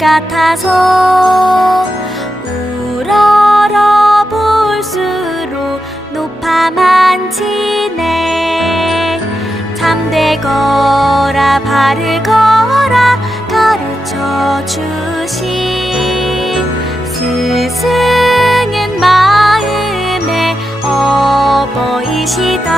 같아서 우러러 볼수록 높아만 치네. 참되거라 바르거라 가르쳐 주신 스승은 마음의 어버이시다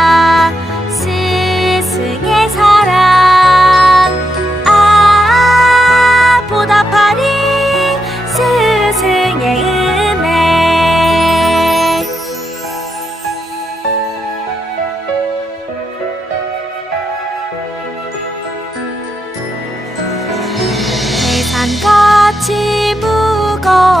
같이 무거워